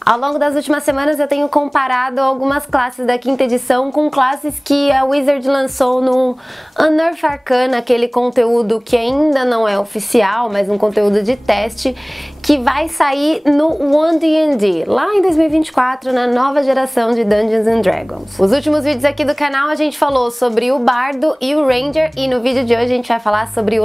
Ao longo das últimas semanas eu tenho comparado algumas classes da quinta edição com classes que a Wizard lançou no Unearth Arcana, aquele conteúdo que ainda não é oficial, mas um conteúdo de teste, que vai sair no One D&D, lá em 2024, na nova geração de Dungeons and Dragons. Os últimos vídeos aqui do canal a gente falou sobre o Bardo e o Ranger, e no vídeo de hoje a gente vai falar sobre o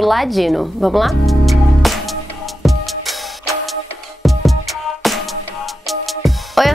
Ladino. Vamos lá?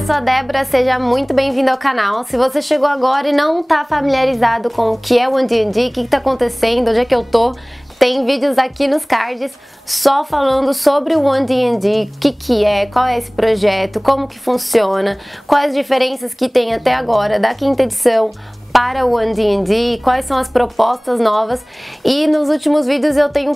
Sou a Débora, seja muito bem-vindo ao canal. Se você chegou agora e não está familiarizado com o que é o D&D, o que está acontecendo, onde é que eu tô, tem vídeos aqui nos cards só falando sobre o One D&D, o que que é, qual é esse projeto, como que funciona, quais as diferenças que tem até agora da quinta edição para o D&D, quais são as propostas novas e nos últimos vídeos eu tenho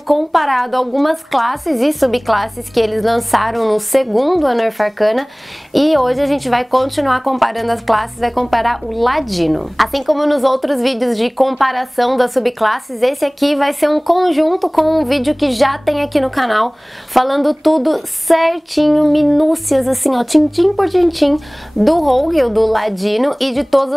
comparado algumas classes e subclasses que eles lançaram no segundo Unearth Arcana e hoje a gente vai continuar comparando as classes, vai comparar o Ladino. Assim como nos outros vídeos de comparação das subclasses, esse aqui vai ser um conjunto com um vídeo que já tem aqui no canal, falando tudo certinho, minúcias assim ó, tintim por tintim do Rogue, do Ladino e de todas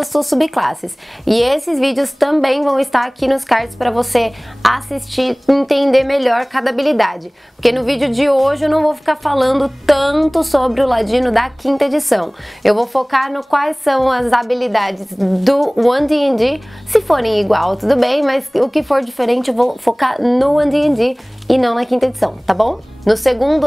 as suas subclasses. E esses vídeos também vão estar aqui nos cards para você assistir e entender melhor cada habilidade. Porque no vídeo de hoje eu não vou ficar falando tanto sobre o Ladino da quinta edição. Eu vou focar no quais são as habilidades do One D&D. Se forem igual, tudo bem, mas o que for diferente eu vou focar no One D&D e não na quinta edição, tá bom? No segundo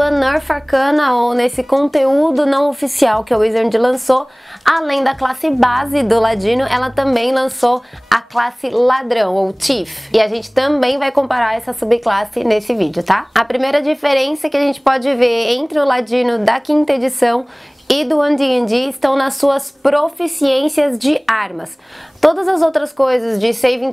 Unearth Arcana, ou nesse conteúdo não oficial que a Wizard lançou, além da classe base do Ladino, ela também lançou a classe Ladrão, ou Thief. E a gente também vai comparar essa subclasse nesse vídeo, tá? A primeira diferença que a gente pode ver entre o Ladino da quinta edição e do D&D estão nas suas proficiências de armas. Todas as outras coisas de saving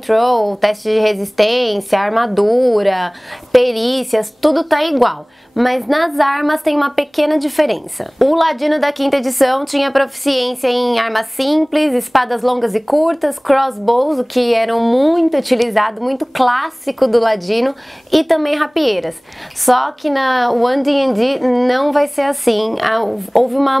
throw, teste de resistência, armadura, perícias, tudo tá igual. Mas nas armas tem uma pequena diferença. O Ladino da quinta edição tinha proficiência em armas simples, espadas longas e curtas, crossbows, o que eram muito utilizado, muito clássico do Ladino, e também rapieiras. Só que na One D&D não vai ser assim. Ah, houve uma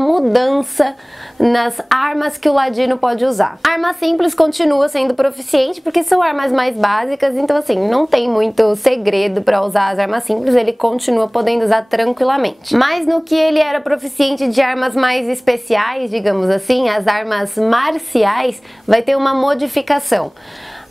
mudança nas armas que o Ladino pode usar. Arma simples continua sendo proficiente porque são armas mais básicas, então assim, não tem muito segredo para usar as armas simples, ele continua podendo usar tranquilamente. Mas no que ele era proficiente de armas mais especiais, digamos assim, as armas marciais, vai ter uma modificação.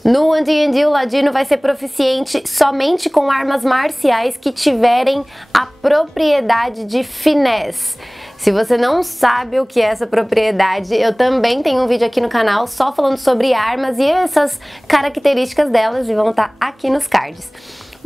No D&D, o Ladino vai ser proficiente somente com armas marciais que tiverem a propriedade de finesse. Se você não sabe o que é essa propriedade, eu também tenho um vídeo aqui no canal só falando sobre armas e essas características delas e vão estar aqui nos cards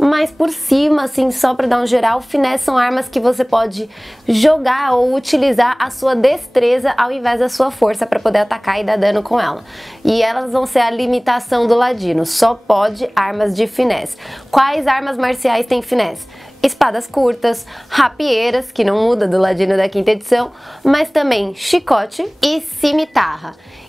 mas por cima, assim, só para dar um geral, finesse são armas que você pode jogar ou utilizar a sua destreza ao invés da sua força para poder atacar e dar dano com ela. E elas vão ser a limitação do ladino, só pode armas de finesse. Quais armas marciais tem finesse? Espadas curtas, rapieiras, que não muda do ladino da quinta edição, mas também chicote e cimitarra.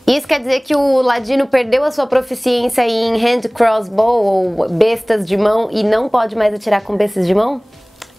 Isso quer dizer que o ladino perdeu a sua proficiência em hand crossbow ou bestas de mão e não pode mais atirar com bestas de mão?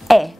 É,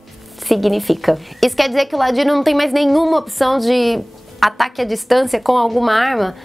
significa. Isso quer dizer que o ladino não tem mais nenhuma opção de ataque à distância com alguma arma?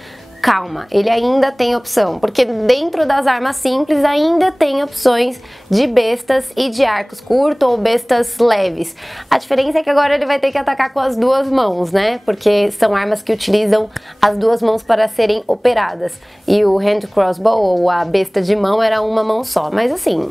Calma, ele ainda tem opção, porque dentro das armas simples ainda tem opções de bestas e de arcos curtos ou bestas leves. A diferença é que agora ele vai ter que atacar com as duas mãos, né? Porque são armas que utilizam as duas mãos para serem operadas. E o hand crossbow ou a besta de mão era uma mão só, mas assim,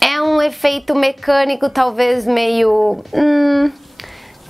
é um efeito mecânico talvez meio hum,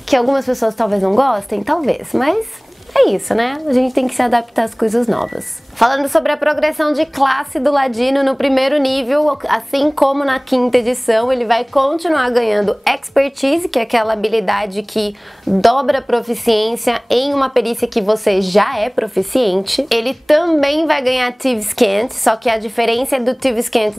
que algumas pessoas talvez não gostem, talvez, mas é isso, né? A gente tem que se adaptar às coisas novas. Falando sobre a progressão de classe do Ladino no primeiro nível, assim como na quinta edição, ele vai continuar ganhando Expertise, que é aquela habilidade que dobra a proficiência em uma perícia que você já é proficiente. Ele também vai ganhar Thieves Cant, só que a diferença do Thieves Cant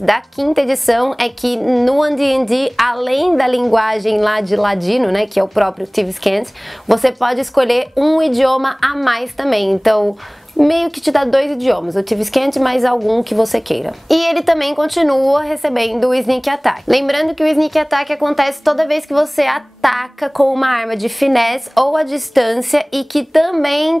da quinta edição é que no D&D, além da linguagem lá de Ladino, né, que é o próprio Thieves Cant, você pode escolher um idioma a mais também. Então, meio que te dá dois idiomas, o Thieves Cant mais algum que você queira. E ele também continua recebendo o Sneak Attack. Lembrando que o Sneak Attack acontece toda vez que você ataca com uma arma de finesse ou a distância e que também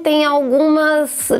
tem algumas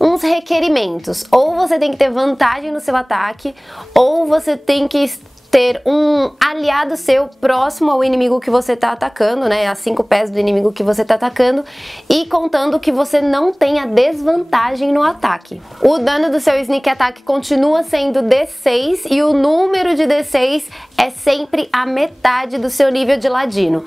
uns requerimentos. Ou você tem que ter vantagem no seu ataque, ou você tem que ter um aliado seu próximo ao inimigo que você está atacando, né, a cinco pés do inimigo que você está atacando, e contando que você não tenha desvantagem no ataque. O dano do seu sneak attack continua sendo D6 e o número de D6 é sempre a metade do seu nível de ladino.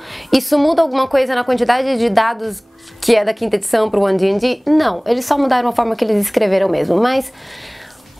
Isso muda alguma coisa na quantidade de dados que é da quinta edição para o One D&D? Não, eles só mudaram a forma que eles escreveram mesmo, mas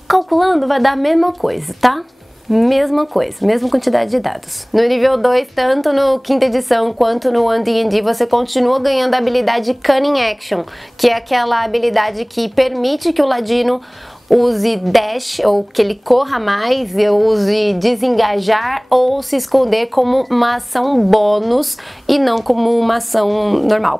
calculando vai dar a mesma coisa, tá? Mesma coisa, mesma quantidade de dados. No nível 2, tanto no quinta edição quanto no One D&D, você continua ganhando a habilidade Cunning Action, que é aquela habilidade que permite que o ladino use dash ou que ele corra mais, eu use desengajar ou se esconder como uma ação bônus e não como uma ação normal,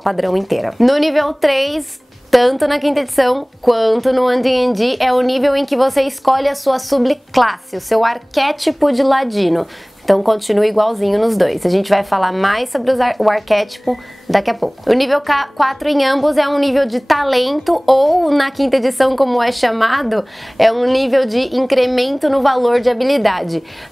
padrão inteira. No nível 3, tanto na quinta edição quanto no D&D, é o nível em que você escolhe a sua subclasse, o seu arquétipo de ladino. Então continua igualzinho nos dois. A gente vai falar mais sobre o arquétipo daqui a pouco. O nível 4 em ambos é um nível de talento ou na quinta edição como é chamado, é um nível de incremento no valor de habilidade.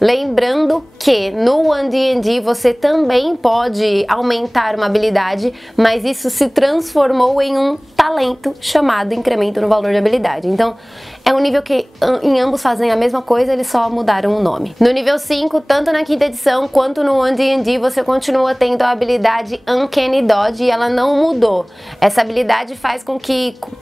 Lembrando que no One D&D você também pode aumentar uma habilidade, mas isso se transformou em um talento chamado incremento no valor de habilidade. Então, é um nível que em ambos fazem a mesma coisa, eles só mudaram o nome. No nível 5, tanto na quinta edição quanto no One D&D, você continua tendo a habilidade Uncanny Dodge e ela não mudou. Essa habilidade faz com que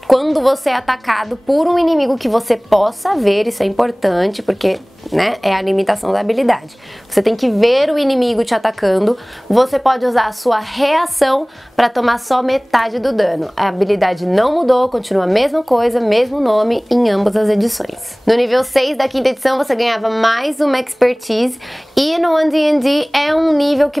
quando você é atacado por um inimigo que você possa ver, isso é importante, porque né? É a limitação da habilidade. Você tem que ver o inimigo te atacando. Você pode usar a sua reação para tomar só metade do dano. A habilidade não mudou, continua a mesma coisa, mesmo nome em ambas as edições. No nível 6 da quinta edição você ganhava mais uma expertise e no D&D é um nível que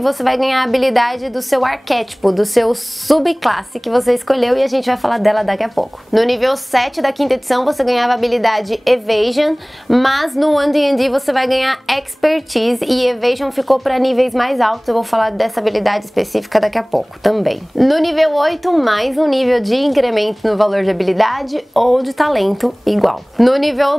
você vai ganhar a habilidade do seu arquétipo, do seu subclasse que você escolheu e a gente vai falar dela daqui a pouco. No nível 7 da quinta edição você ganhava a habilidade Evasion, mas no D&D D&D você vai ganhar Expertise e Evasion ficou para níveis mais altos. Eu vou falar dessa habilidade específica daqui a pouco também. No nível 8, mais um nível de incremento no valor de habilidade ou de talento igual. No nível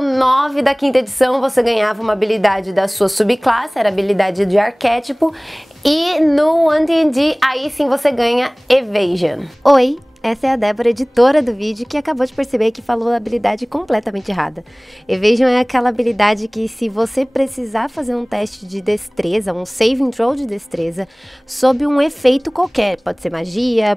9 da quinta edição você ganhava uma habilidade da sua subclasse, era habilidade de arquétipo. E no One D&D, aí sim você ganha Evasion. Oi, essa é a Débora, editora do vídeo, que acabou de perceber que falou a habilidade completamente errada. Evasion é aquela habilidade que se você precisar fazer um teste de destreza, um saving throw de destreza, sob um efeito qualquer, pode ser magia,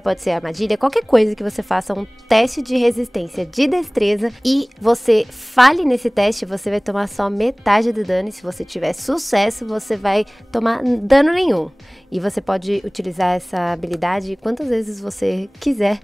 pode ser armadilha, qualquer coisa que você faça um teste de resistência de destreza e você fale nesse teste, você vai tomar só metade do dano e se você tiver sucesso, você vai tomar dano nenhum. E você pode utilizar essa habilidade quantas vezes você quiser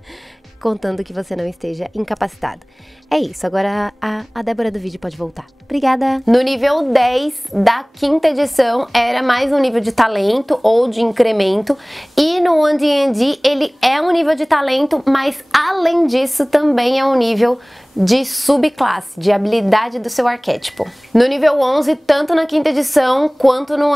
contando que você não esteja incapacitado. É isso, agora a, a Débora do vídeo pode voltar. Obrigada! No nível 10 da quinta edição era mais um nível de talento ou de incremento e no One D&D ele é um nível de talento, mas além disso também é um nível de subclasse, de habilidade do seu arquétipo. No nível 11, tanto na quinta edição quanto no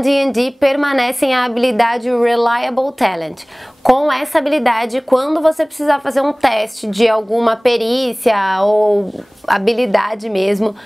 D&D permanecem a habilidade Reliable Talent. Com essa habilidade, quando você precisar fazer um teste de alguma perícia ou habilidade mesmo,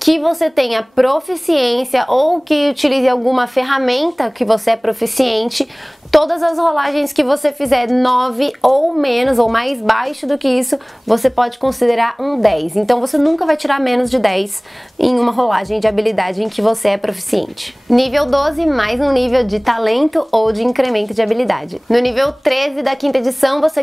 que você tenha proficiência ou que utilize alguma ferramenta que você é proficiente, todas as rolagens que você fizer 9 ou menos ou mais baixo do que isso, você pode considerar um 10. Então você nunca vai tirar menos de 10 em uma rolagem de habilidade em que você é proficiente. Nível 12, mais um nível de talento ou de incremento de habilidade. No nível 13 da quinta edição, você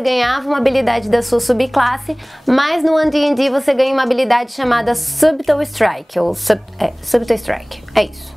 ganhava uma habilidade da sua subclasse, mas no D&D você ganha uma habilidade chamada Subtle Strike, ou sub, é, Strike. É isso.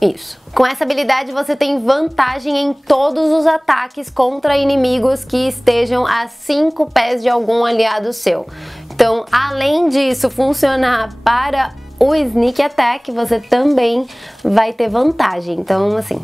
Isso. Com essa habilidade você tem vantagem em todos os ataques contra inimigos que estejam a 5 pés de algum aliado seu. Então, além disso funcionar para o Sneak Attack, você também vai ter vantagem. Então, assim,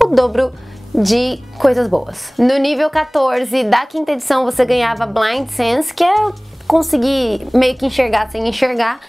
o dobro de coisas boas. No nível 14 da quinta edição você ganhava Blind Sense, que é conseguir meio que enxergar sem enxergar.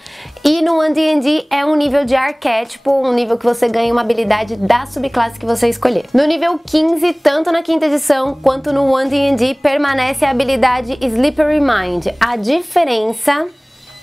E no D&D é um nível de arquétipo, um nível que você ganha uma habilidade da subclasse que você escolher. No nível 15, tanto na quinta edição quanto no D&D, permanece a habilidade Slippery Mind. A diferença...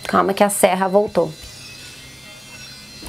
Calma que a serra voltou.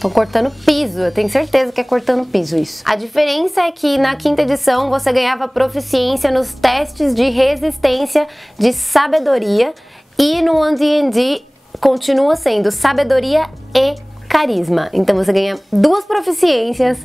Tô cortando piso, eu tenho certeza que é cortando piso isso. A diferença é que na quinta edição você ganhava proficiência nos testes de resistência de sabedoria e no One D&D continua sendo sabedoria e carisma. Então você ganha duas proficiências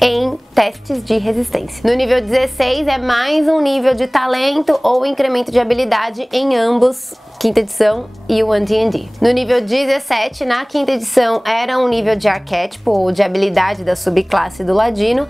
em testes de resistência. No nível 16 é mais um nível de talento ou incremento de habilidade em ambos quinta edição e o D&D. No nível 17, na quinta edição, era um nível de arquétipo ou de habilidade da subclasse do ladino.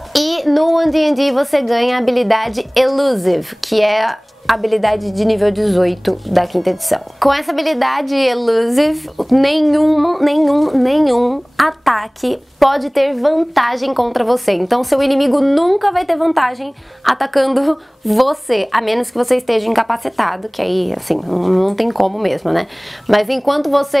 E no D&D você ganha a habilidade Elusive, que é habilidade de nível 18 da quinta edição. Com essa habilidade Elusive, nenhum, nenhum, nenhum ataque pode ter vantagem contra você. Então seu inimigo nunca vai ter vantagem atacando você, a menos que você esteja incapacitado, que aí assim, não tem como mesmo, né? Mas enquanto você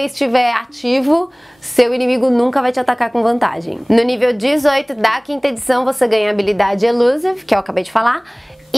estiver ativo, seu inimigo nunca vai te atacar com vantagem. No nível 18 da quinta edição você ganha a habilidade Elusive, que eu acabei de falar,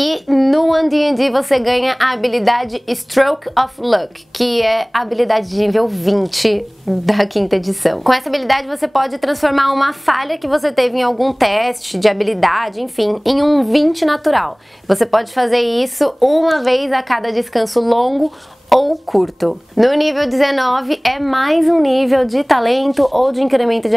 e no D&D você ganha a habilidade Stroke of Luck, que é a habilidade de nível 20 da quinta edição. Com essa habilidade você pode transformar uma falha que você teve em algum teste de habilidade, enfim, em um 20 natural. Você pode fazer isso uma vez a cada descanso longo ou curto. No nível 19 é mais um nível de talento ou de incremento de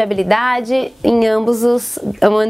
habilidade em ambos os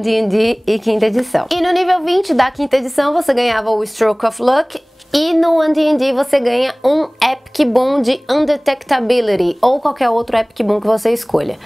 D&D e quinta edição. E no nível 20 da quinta edição você ganhava o Stroke of Luck e no D&D você ganha um Epic Boom de Undetectability ou qualquer outro Epic Boom que você escolha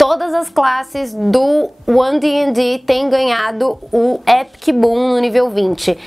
todas as classes do One D&D têm ganhado o Epic Boom no nível 20.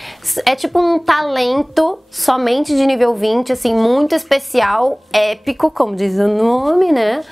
É tipo um talento somente de nível 20, assim, muito especial, épico, como diz o nome, né?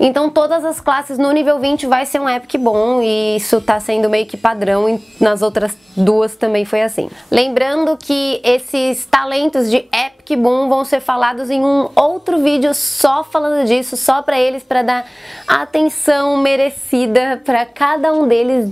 Então todas as classes no nível 20 vai ser um Epic bom e isso tá sendo meio que padrão e nas outras duas também foi assim. Lembrando que esses talentos de Epic Boom vão ser falados em um outro vídeo só falando disso, só para eles para dar atenção merecida para cada um deles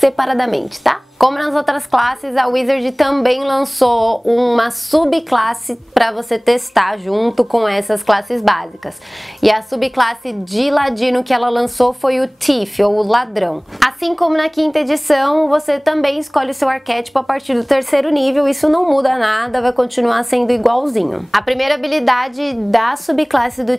separadamente, tá? Como nas outras classes, a Wizard também lançou uma subclasse para você testar junto com essas classes básicas. E a subclasse de ladino que ela lançou foi o Thief, ou o ladrão. Assim como na quinta edição, você também escolhe seu arquétipo a partir do terceiro nível, isso não muda nada, vai continuar sendo igualzinho. A primeira habilidade da subclasse do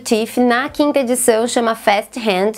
Thief na quinta edição chama Fast Hand.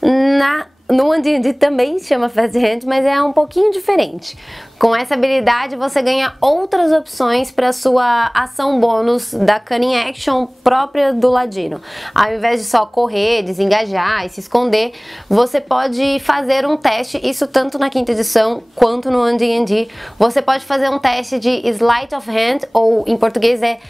Na no D&D também chama Fast Hand, mas é um pouquinho diferente. Com essa habilidade você ganha outras opções para sua ação bônus da Cunning Action própria do Ladino. Ao invés de só correr, desengajar e se esconder, você pode fazer um teste, isso tanto na quinta edição quanto no D&D. Você pode fazer um teste de Sleight of Hand, ou em português é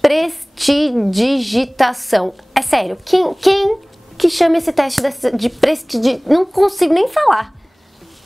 prestidigitação. É sério, quem, quem que chama esse teste de prestígio. Não consigo nem falar.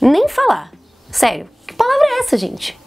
Nem falar. Sério. Que palavra é essa, gente?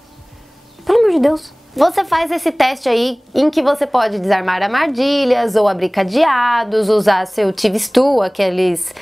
Pelo amor de Deus. Você faz esse teste aí em que você pode desarmar armadilhas ou abrir cadeados, usar seu Tivistu, aqueles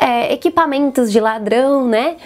é, equipamentos de ladrão, né?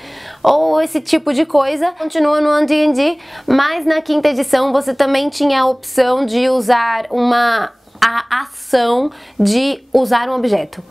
Ou esse tipo de coisa. Continua no D&D, mas na quinta edição você também tinha a opção de usar uma a ação de usar um objeto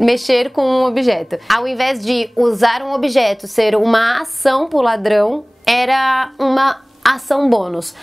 mexer com um objeto. Ao invés de usar um objeto ser uma ação pro ladrão, era uma ação bônus.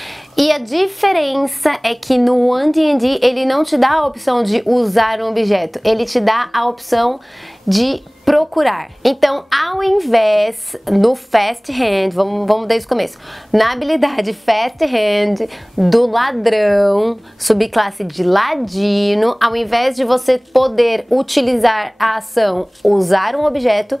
E a diferença é que no D&D ele não te dá a opção de usar um objeto, ele te dá a opção de procurar. Então, ao invés no Fast Hand, vamos, vamos desde o começo, na habilidade Fast Hand do ladrão, subclasse de ladino, ao invés de você poder utilizar a ação usar um objeto,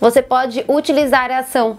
você pode utilizar a ação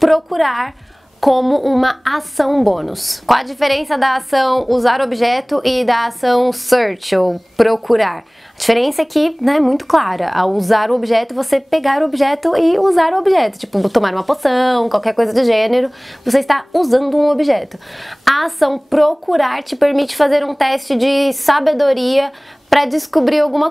procurar como uma ação bônus. Qual a diferença da ação usar objeto e da ação search ou procurar? Diferença é que né, é muito clara. Ao usar o objeto, você pegar o objeto e usar o objeto. Tipo, tomar uma poção, qualquer coisa do gênero, você está usando um objeto. A ação procurar te permite fazer um teste de sabedoria para descobrir alguma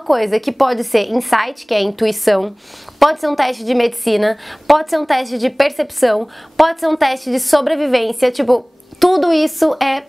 coisa, que pode ser insight, que é intuição, pode ser um teste de medicina, pode ser um teste de percepção, pode ser um teste de sobrevivência, tipo, tudo isso é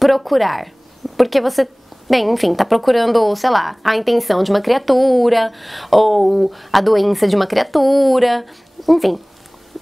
procurar. Porque você bem, enfim, tá procurando, sei lá, a intenção de uma criatura ou a doença de uma criatura, enfim.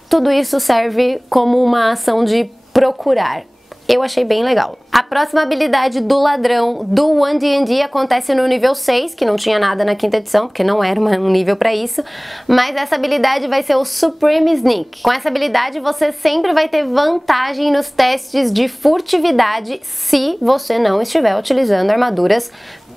Tudo isso serve como uma ação de procurar eu achei bem legal. A próxima habilidade do ladrão do One D&D acontece no nível 6, que não tinha nada na quinta edição, porque não era um nível para isso, mas essa habilidade vai ser o Supreme Sneak. Com essa habilidade você sempre vai ter vantagem nos testes de furtividade se você não estiver utilizando armaduras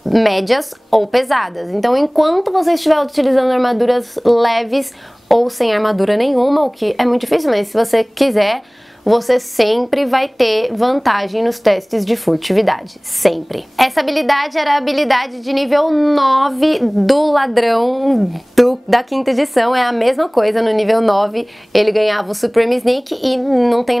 médias ou pesadas. Então, enquanto você estiver utilizando armaduras leves ou sem armadura nenhuma, o que é muito difícil, mas se você quiser você sempre vai ter vantagem nos testes de furtividade, sempre. Essa habilidade era a habilidade de nível 9 do ladrão do, da quinta edição, é a mesma coisa, no nível 9 ele ganhava o Supreme Sneak e não tem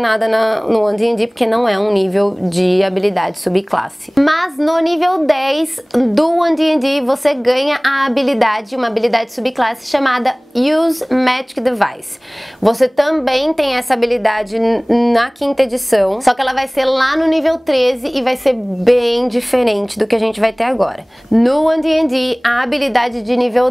nada na, no D&D porque não é um nível de habilidade subclasse. Mas no nível 10 do D&D você ganha a habilidade, uma habilidade subclasse chamada Use Magic Device. Você também tem essa habilidade na quinta edição, só que ela vai ser lá no nível 13 e vai ser bem diferente do que a gente vai ter agora. No D&D, a habilidade de nível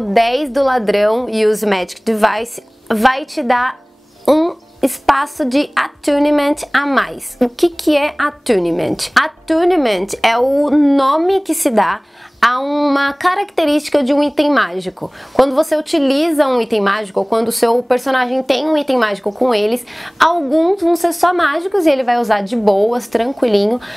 10 do ladrão, Use Magic Device, vai te dar um espaço de attunement a mais. O que, que é attunement? Attunement é o nome que se dá a uma característica de um item mágico. Quando você utiliza um item mágico, ou quando o seu personagem tem um item mágico com eles, alguns vão ser só mágicos e ele vai usar de boas, tranquilinho,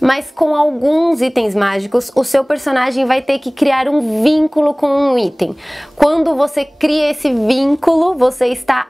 mas com alguns itens mágicos, o seu personagem vai ter que criar um vínculo com um item. Quando você cria esse vínculo, você está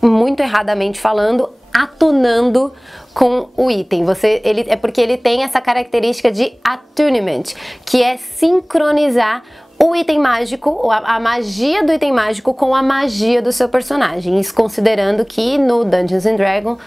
muito erradamente falando, atunando com o item. Você, ele, é porque ele tem essa característica de attunement, que é sincronizar o item mágico, a, a magia do item mágico com a magia do seu personagem. Isso considerando que no Dungeons and Dragons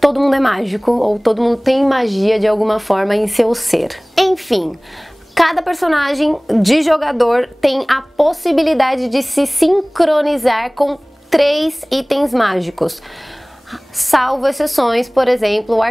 todo mundo é mágico ou todo mundo tem magia de alguma forma em seu ser. Enfim, cada personagem de jogador tem a possibilidade de se sincronizar com três itens mágicos salvo exceções, por exemplo, o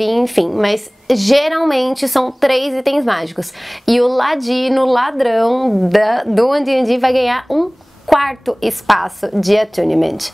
enfim, mas geralmente são três itens mágicos. E o ladino, ladrão da, do D&D vai ganhar um quarto espaço de attunement.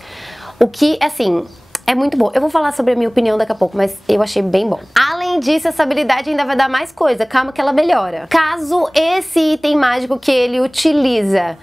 O que, assim, é muito bom. Eu vou falar sobre a minha opinião daqui a pouco, mas eu achei bem bom. Além disso, essa habilidade ainda vai dar mais coisa. Calma que ela melhora. Caso esse item mágico que ele utiliza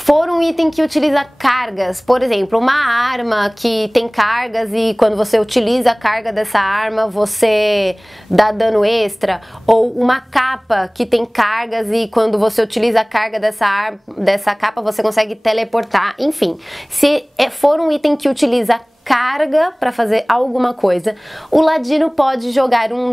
for um item que utiliza cargas, por exemplo, uma arma que tem cargas e quando você utiliza a carga dessa arma você dá dano extra, ou uma capa que tem cargas e quando você utiliza a carga dessa, dessa capa você consegue teleportar, enfim. Se é, for um item que utiliza carga para fazer alguma coisa, o ladino pode jogar um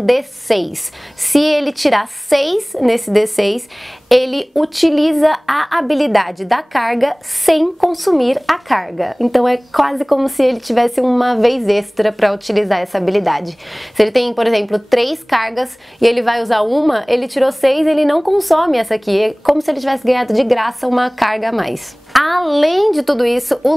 D6. Se ele tirar 6 nesse D6, ele utiliza a habilidade da carga sem consumir a carga. Então é quase como se ele tivesse uma vez extra para utilizar essa habilidade. Se ele tem, por exemplo, três cargas e ele vai usar uma, ele tirou seis, ele não consome essa aqui. É como se ele tivesse ganhado de graça uma carga a mais. Além de tudo isso, o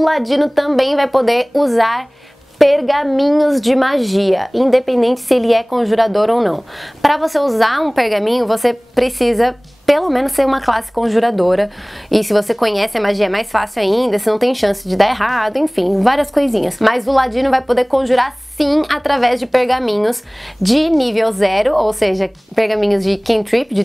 ladino também vai poder usar pergaminhos de magia, independente se ele é conjurador ou não. Para você usar um pergaminho, você precisa pelo menos ser uma classe conjuradora. E se você conhece a magia é mais fácil ainda, você não tem chance de dar errado, enfim, várias coisinhas. Mas o ladino vai poder conjurar sim através de pergaminhos de nível 0, ou seja, pergaminhos de cantrip, de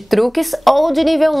truques, ou de nível 1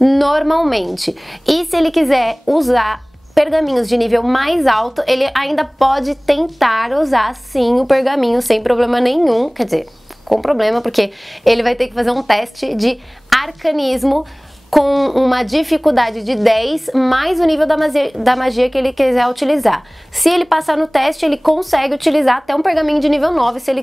um, normalmente. E se ele quiser usar pergaminhos de nível mais alto, ele ainda pode tentar usar sim o pergaminho sem problema nenhum, quer dizer, com problema, porque ele vai ter que fazer um teste de arcanismo com uma dificuldade de 10 mais o nível da magia, da magia que ele quiser utilizar. Se ele passar no teste, ele consegue utilizar até um pergaminho de nível 9 se ele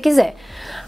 quiser.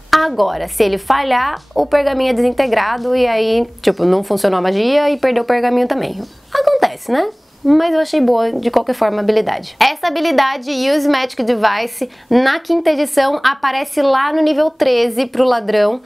Agora, se ele falhar, o pergaminho é desintegrado e aí, tipo, não funcionou a magia e perdeu o pergaminho também. Acontece, né? Mas eu achei boa de qualquer forma a habilidade. Essa habilidade Use Magic Device na quinta edição aparece lá no nível 13 pro ladrão,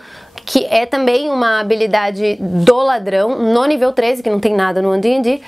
que é também uma habilidade do ladrão no nível 13, que não tem nada no D&D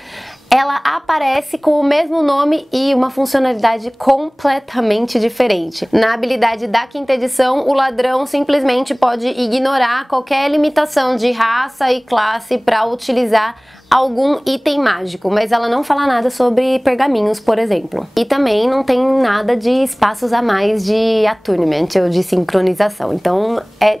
ela aparece com o mesmo nome e uma funcionalidade completamente diferente. Na habilidade da quinta edição, o ladrão simplesmente pode ignorar qualquer limitação de raça e classe para utilizar algum item mágico, mas ela não fala nada sobre pergaminhos, por exemplo. E também não tem nada de espaços a mais de attunement ou de sincronização. Então é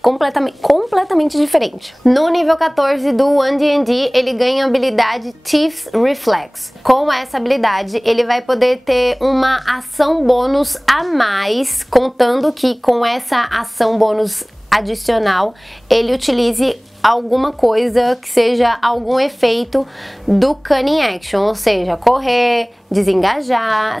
completamente, completamente diferente. No nível 14 do One D&D, ele ganha a habilidade Thief's Reflex. Com essa habilidade, ele vai poder ter uma ação bônus a mais, contando que com essa ação bônus adicional, ele utilize alguma coisa que seja algum efeito do cunning action, ou seja, correr, desengajar,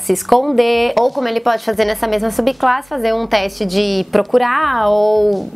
se esconder, ou como ele pode fazer nessa mesma subclasse, fazer um teste de procurar ou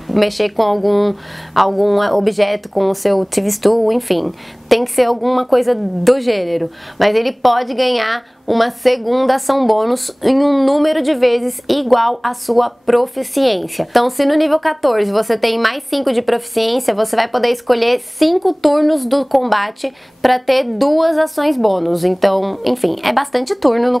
mexer com algum, algum objeto com o seu TV Stool, enfim. Tem que ser alguma coisa do gênero. Mas ele pode ganhar uma segunda ação bônus em um número de vezes igual à sua proficiência. Então, se no nível 14 você tem mais 5 de proficiência, você vai poder escolher 5 turnos do combate para ter duas ações bônus. Então, enfim, é bastante turno no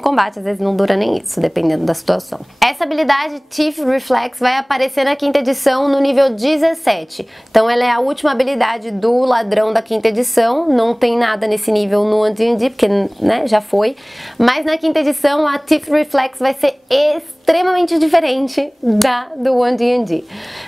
combate, às vezes não dura nem isso, dependendo da situação. Essa habilidade Thief Reflex vai aparecer na quinta edição no nível 17. Então, ela é a última habilidade do ladrão da quinta edição. Não tem nada nesse nível no D&D, porque né, já foi. Mas na quinta edição, a Thief Reflex vai ser extremamente diferente da do D&D.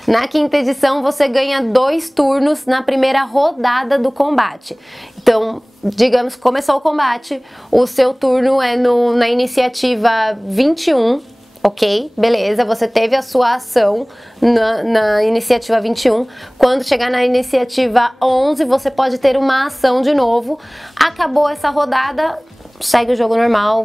Na quinta edição, você ganha dois turnos na primeira rodada do combate. Então, digamos, começou o combate, o seu turno é no, na iniciativa 21, ok? Beleza, você teve a sua ação na, na, iniciativa 21. Quando chegar na iniciativa 11, você pode ter uma ação de novo. Acabou essa rodada, segue o jogo normal,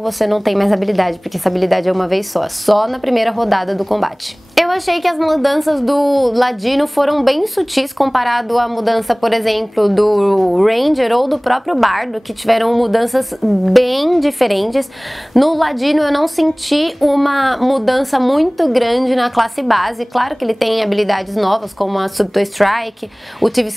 você não tem mais habilidade, porque essa habilidade é uma vez só, só na primeira rodada do combate. Eu achei que as mudanças do Ladino foram bem sutis comparado à mudança, por exemplo, do Ranger ou do próprio Bardo, que tiveram mudanças bem diferentes. No Ladino eu não senti uma mudança muito grande na classe base. Claro que ele tem habilidades novas, como a Subto Strike, o Thieves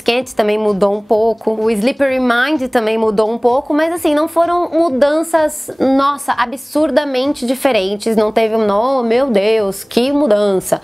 Kent também mudou um pouco, o Slippery Mind também mudou um pouco, mas assim, não foram mudanças, nossa, absurdamente diferentes. Não teve um, oh meu Deus, que mudança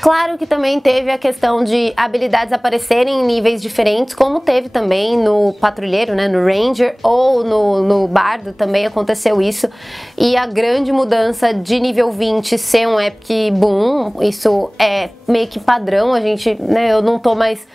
Claro que também teve a questão de habilidades aparecerem em níveis diferentes, como teve também no Patrulheiro, né, no Ranger ou no, no Bardo também aconteceu isso. E a grande mudança de nível 20 ser um Epic Boom, isso é meio que padrão, a gente, né, eu não tô mais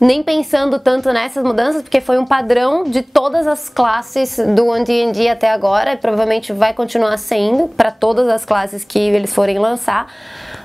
nem pensando tanto nessas mudanças, porque foi um padrão de todas as classes do D&D até agora, e provavelmente vai continuar sendo para todas as classes que eles forem lançar.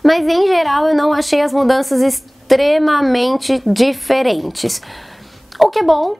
Mas em geral eu não achei as mudanças extremamente diferentes. O que é bom,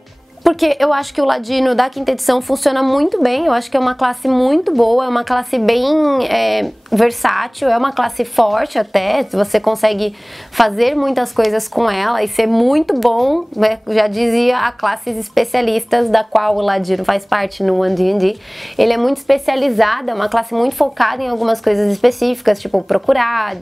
porque eu acho que o Ladino da quinta edição funciona muito bem, eu acho que é uma classe muito boa, é uma classe bem é, versátil, é uma classe forte até, você consegue fazer muitas coisas com ela e ser muito bom, né? já dizia a classes especialistas da qual o Ladino faz parte no One D&D, ele é muito especializado, é uma classe muito focada em algumas coisas específicas, tipo procurar,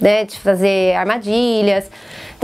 né, de fazer armadilhas,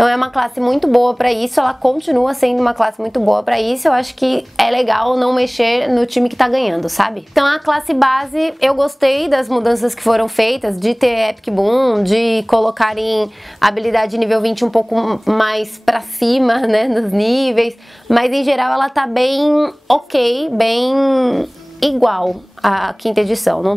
então é uma classe muito boa para isso, ela continua sendo uma classe muito boa para isso. Eu acho que é legal não mexer no time que tá ganhando, sabe? Então a classe base, eu gostei das mudanças que foram feitas, de ter Epic Boom, de colocarem habilidade nível 20 um pouco mais para cima, né, nos níveis, mas em geral ela tá bem OK, bem igual à quinta edição. Não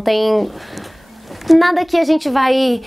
tem nada que a gente vai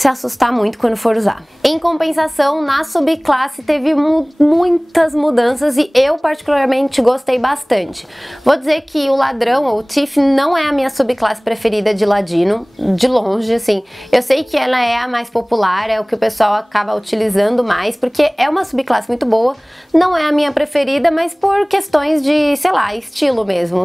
se assustar muito quando for usar. Em compensação, na subclasse teve mu muitas mudanças e eu particularmente gostei bastante. Vou dizer que o ladrão, ou o Thief, não é a minha subclasse preferida de ladino, de longe, assim. Eu sei que ela é a mais popular, é o que o pessoal acaba utilizando mais, porque é uma subclasse muito boa, não é a minha preferida, mas por questões de, sei lá, estilo mesmo,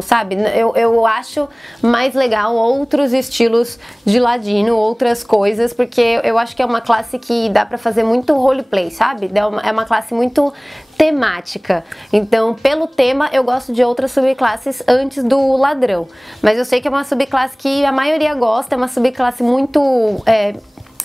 sabe? Eu, eu acho mais legal outros estilos de ladino, outras coisas, porque eu acho que é uma classe que dá para fazer muito roleplay, sabe? É uma classe muito temática. Então, pelo tema, eu gosto de outras subclasses antes do ladrão. Mas eu sei que é uma subclasse que a maioria gosta, é uma subclasse muito. É,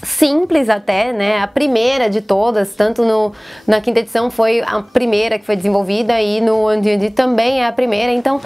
simples até, né? A primeira de todas, tanto no, na quinta edição foi a primeira que foi desenvolvida e no D&D também é a primeira, então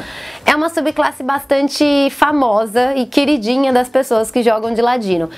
é uma subclasse bastante famosa e queridinha das pessoas que jogam de ladino.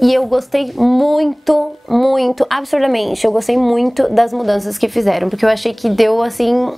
E eu gostei muito, muito, absurdamente, eu gostei muito das mudanças que fizeram, porque eu achei que deu assim,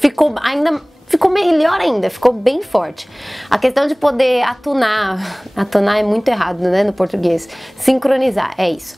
ficou ainda ficou melhor ainda, ficou bem forte. A questão de poder atunar, atunar é muito errado, né, no português. Sincronizar, é isso.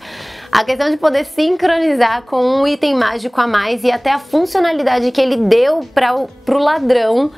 A questão de poder sincronizar com um item mágico a mais e até a funcionalidade que ele deu para o ladrão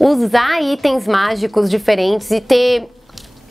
usar itens mágicos diferentes e ter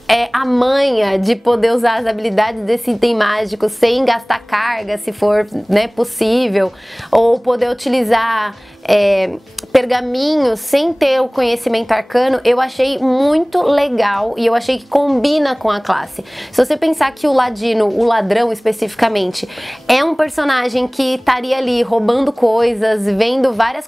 é, a manha de poder usar as habilidades desse item mágico sem gastar carga, se for né, possível, ou poder utilizar é, pergaminhos sem ter o conhecimento arcano, eu achei muito legal e eu achei que combina com a classe. Se você pensar que o ladino, o ladrão especificamente, é um personagem que estaria ali roubando coisas, vendo várias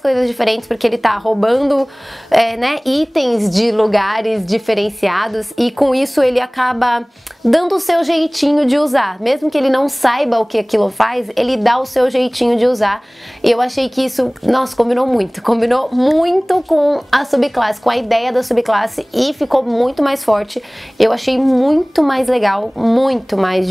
coisas diferentes, porque ele tá roubando é, né, itens de lugares diferenciados e com isso ele acaba dando o seu jeitinho de usar. Mesmo que ele não saiba o que aquilo faz, ele dá o seu jeitinho de usar. E eu achei que isso, nossa, combinou muito. Combinou muito com a subclasse, com a ideia da subclasse e ficou muito mais forte. Eu achei muito mais legal, muito mais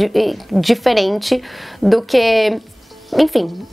diferente do que. Enfim,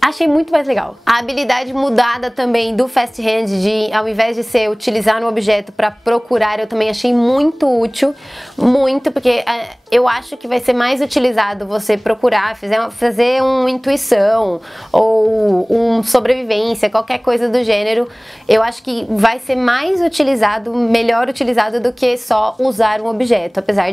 Achei muito mais legal. A habilidade mudada também do Fast Hand, de ao invés de ser utilizar um objeto para procurar, eu também achei muito útil. Muito, porque é, eu acho que vai ser mais utilizado você procurar, fazer, fazer uma intuição ou um sobrevivência, qualquer coisa do gênero. Eu acho que vai ser mais utilizado, melhor utilizado do que só usar um objeto. Apesar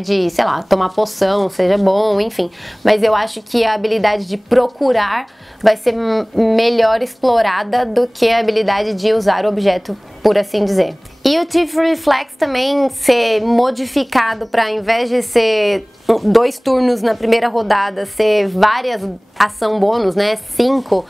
de, sei lá, tomar poção seja bom, enfim. Mas eu acho que a habilidade de procurar vai ser melhor explorada do que a habilidade de usar o objeto, por assim dizer. E o Tiff Reflex também ser modificado para, ao invés de ser dois turnos na primeira rodada, ser várias ação bônus, né? Cinco,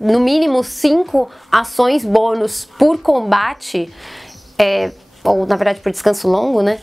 no mínimo cinco ações bônus por combate, é, ou na verdade por descanso longo, né?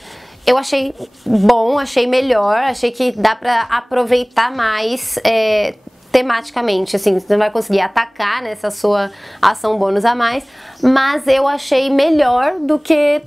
Eu achei bom, achei melhor, achei que dá para aproveitar mais é, tematicamente, assim, você não vai conseguir atacar nessa sua ação bônus a mais, mas eu achei melhor do que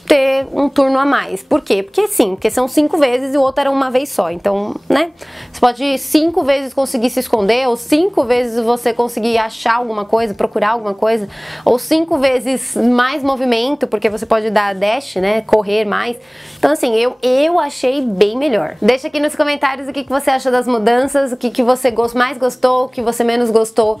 ter um turno a mais. Por quê? Porque sim, porque são cinco vezes e o outro era uma vez só. Então, né? Você pode cinco vezes conseguir se esconder, ou cinco vezes você conseguir achar alguma coisa, procurar alguma coisa, ou cinco vezes mais movimento, porque você pode dar dash, né? Correr mais. Então, assim, eu, eu achei bem melhor. Deixa aqui nos comentários o que, que você acha das mudanças, o que, que você mais gostou, o que você menos gostou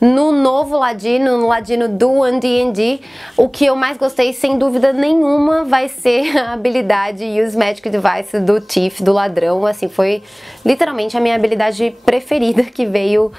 no novo Ladino, no Ladino do D&D. O que eu mais gostei, sem dúvida nenhuma, vai ser a habilidade Use Magic Device do Thief, do ladrão. Assim, foi literalmente a minha habilidade preferida que veio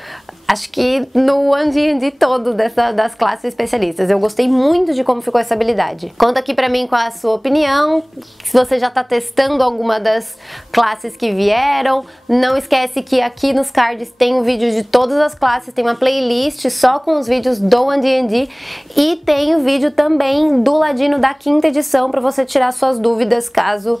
acho que no D&D todo dessa, das classes especialistas. Eu gostei muito de como ficou essa habilidade. Conta aqui pra mim qual a sua opinião, se você já tá testando alguma das classes que vieram. Não esquece que aqui nos cards tem um vídeo de todas as classes, tem uma playlist só com os vídeos do D&D e tem o vídeo também do Ladino da quinta edição para você tirar suas dúvidas caso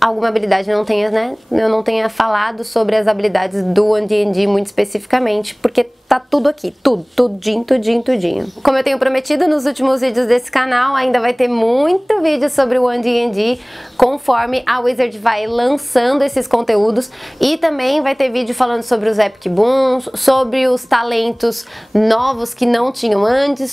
alguma habilidade não tenha, né, eu não tenha falado sobre as habilidades do D&D muito especificamente, porque tá tudo aqui, tudo, tudinho, tudinho, tudinho. Como eu tenho prometido nos últimos vídeos desse canal, ainda vai ter muito vídeo sobre o OneD&D, conforme a Wizard vai lançando esses conteúdos, e também vai ter vídeo falando sobre os Epic Booms, sobre os talentos novos que não tinham antes,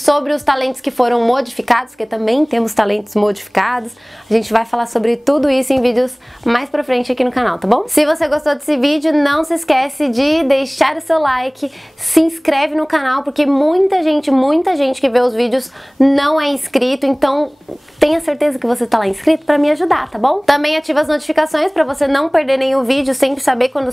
sobre os talentos que foram modificados, que também temos talentos modificados. A gente vai falar sobre tudo isso em vídeos mais pra frente aqui no canal, tá bom? Se você gostou desse vídeo, não se esquece de deixar o seu like, se inscreve no canal, porque muita gente, muita gente que vê os vídeos não é inscrito, então tenha certeza que você está lá inscrito para me ajudar, tá bom? Também ativa as notificações para você não perder nenhum vídeo, sempre saber quando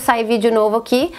sai vídeo novo aqui.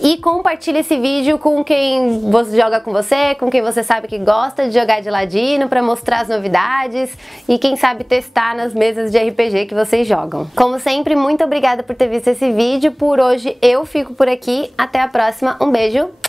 E compartilhe esse vídeo com quem você joga com você, com quem você sabe que gosta de jogar de ladino, para mostrar as novidades e quem sabe testar nas mesas de RPG que vocês jogam. Como sempre, muito obrigada por ter visto esse vídeo. Por hoje eu fico por aqui. Até a próxima. Um beijo.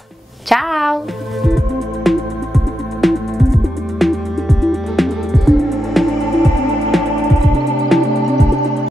Tchau!